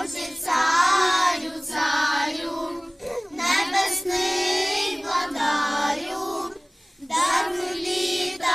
Боже, царю, царю, небесний благодарю, даруй літа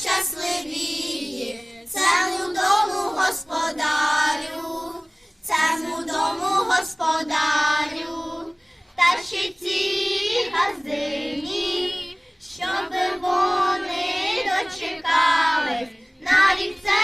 щасливі, цему дому господарю, цему дому господарю, та ще ці газині, щоби вони дочекались, на ліце.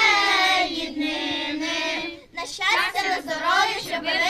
Yeah,